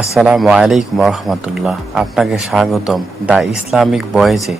আসসালামু আলাইকুম রহমতুল্লাহ। আপনাকে স্বাগতম দ্য ইসলামিক বয়েজে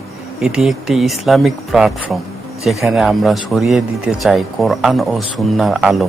এটি একটি ইসলামিক প্ল্যাটফর্ম যেখানে আমরা ছড়িয়ে দিতে চাই কোরআন ও সুন্নার আলো,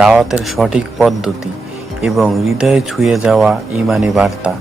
দাওয়াতের সঠিক পদ্ধতি এবং হৃদয়ে ছুঁয়ে যাওয়া ইমানি বার্তা।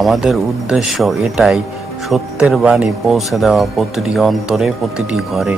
আমাদের উদ্দেশ্য এটাই, সত্যের বাণী পৌঁছে দেওয়া প্রতিটি অন্তরে, প্রতিটি ঘরে।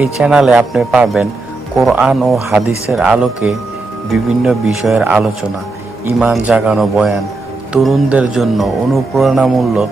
এই চ্যানেলে আপনি পাবেন কোরআন ও হাদিসের আলোকে বিভিন্ন বিষয়ের আলোচনা। ইমান জাগানো বয়ান, তরুণদের জন্য অনুপ্রেরণামূলক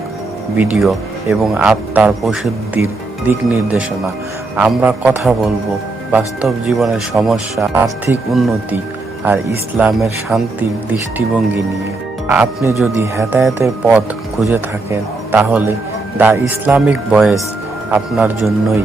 ভিডিও এবং আত্মার প্রসিদ্ধির দিক নির্দেশনা। আমরা কথা বলব বাস্তব জীবনের সমস্যা, আর্থিক উন্নতি আর ইসলামের শান্তির দৃষ্টিভঙ্গি নিয়ে। আপনি যদি হেদায়েতের পথ খুঁজে থাকেন, তাহলে দ্য ইসলামিক ভয়েস আপনার জন্যই।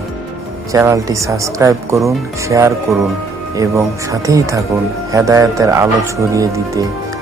চ্যানেলটি সাবস্ক্রাইব করুন, শেয়ার করুন এবং সাথেই থাকুন হেদায়তের আলো ছড়িয়ে দিতে।